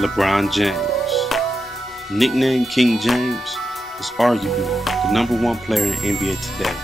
LeBron James. Nicknamed King James, is arguably the number one player in NBA today.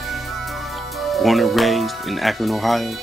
Born and raised in Akron, Ohio,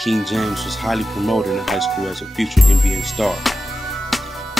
King James was highly promoted in high school as a future NBA star.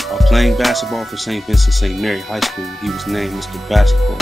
While playing basketball for St. Vincent St. Mary High School, he was named Mr. Basketball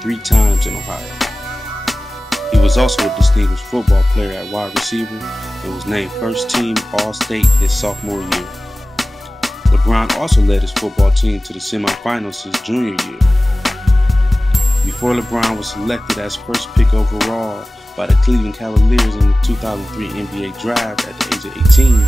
three times in Ohio. He was also a distinguished football player at wide receiver and was named first team All State his sophomore year. LeBron also led his football team to the semifinals his junior year. Before LeBron was selected as first pick overall by the Cleveland Cavaliers in the 2003 NBA Draft at the age of 18,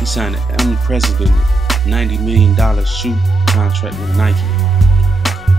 he signed an unprecedented $90 million shoe contract with Nike.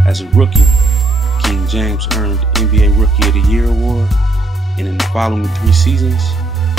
As a rookie, King James earned the NBA Rookie of the Year award, and in the following three seasons,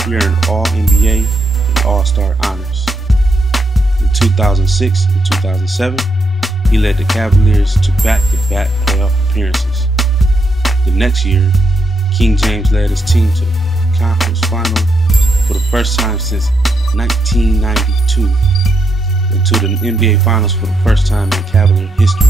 he earned All NBA and All Star honors. In 2006 and 2007, he led the Cavaliers to back-to-back playoff appearances. The next year, King James led his team to the conference final for the first time since 1992 and to the NBA Finals for the first time in Cavalier history.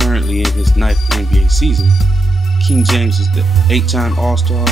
Currently in his ninth NBA season, King James is the eight-time All-Star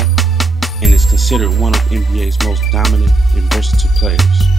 and is considered one of NBA's most dominant and versatile players.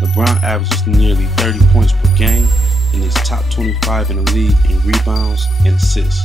LeBron averages nearly 30 points per game and is top 25 in the league in rebounds and assists.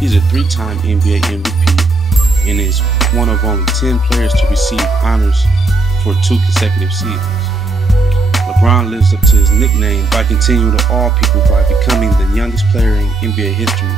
He's a three-time NBA MVP and is one of only 10 players to receive honors for two consecutive seasons. LeBron lives up to his nickname by continuing to awe people by becoming the youngest player in NBA history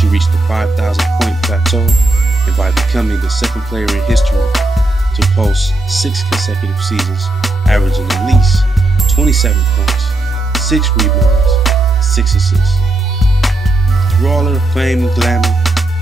to reach the 5,000 point plateau and by becoming the second player in history to post six consecutive seasons averaging at least 27 points, 6 rebounds, 6 assists. Through all of the fame and glamour,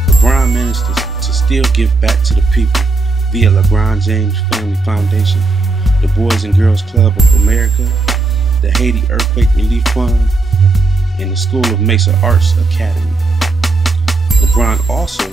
LeBron managed to, to still give back to the people via LeBron James Family Foundation, the Boys and Girls Club of America, the Haiti Earthquake Relief Fund, and the School of Mesa Arts Academy. LeBron also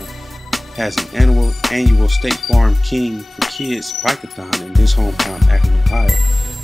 has an annual annual State Farm King for Kids bikeathon in his hometown, Akron, Ohio,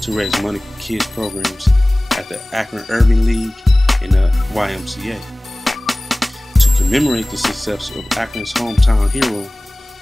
to raise money for kids programs at the Akron Urban League and the YMCA. To commemorate the success of Akron's hometown hero,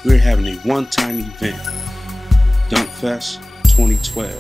we're having a one-time event, Dunk Fest 2012,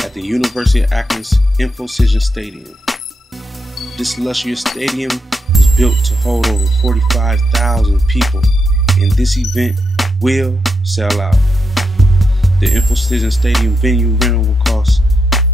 at the University of Akron's InfoCision Stadium. This luxurious stadium was built to hold over 45,000 people and this event will sell out. The InfoCision Stadium venue rental will cost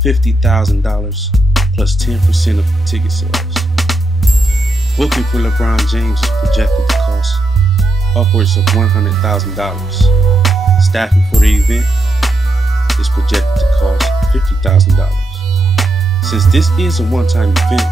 $50,000 plus 10% of ticket sales. Booking for LeBron James is projected to cost upwards of $100,000. Staffing for the event is projected to cost $50,000. Since this is a one-time event,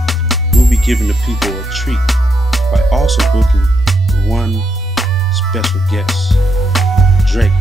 we'll be giving the people a treat by also booking one special guest, Drake,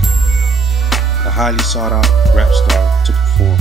a highly sought out rap star, to perform.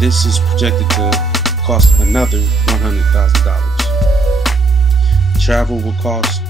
This is projected to cost another $100,000. Travel will cost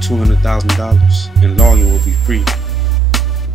$200,000 and login will be free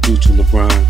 due to LeBron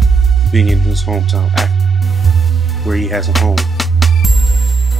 being in his hometown, Akron, where he has a home.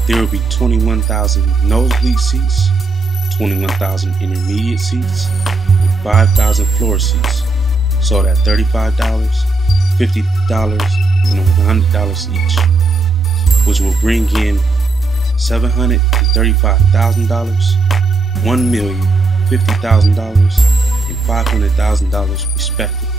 There will be 21,000 nosebleed seats 21,000 intermediate seats, and 5,000 floor seats, sold at $35, $50, and $100 each, which will bring in $735,000, $1,050,000, and $500,000 respectively.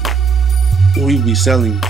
We will be selling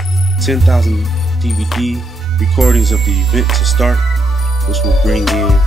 10,000 DVD recordings of the event to start, which will bring in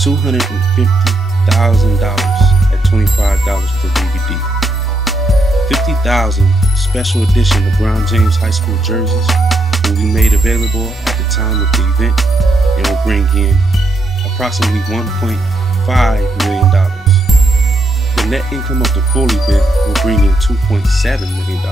250 $1,000 at $25 per DVD. 50,000 special edition LeBron James High School jerseys will be made available at the time of the event and will bring in approximately $1.5 million. The net income of the full event will bring in $2.7 million,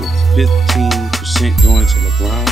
with 15% going to LeBron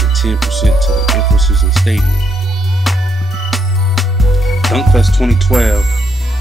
and 10% to the InfoCision Stadium. Dunkfest 2012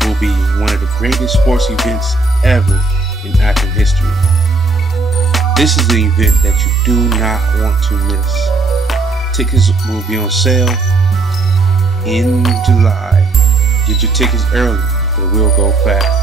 will be one of the greatest sports events ever in Akron history. This is an event that you do not want to miss. Tickets will be on sale in July. Get your tickets early, they will go fast.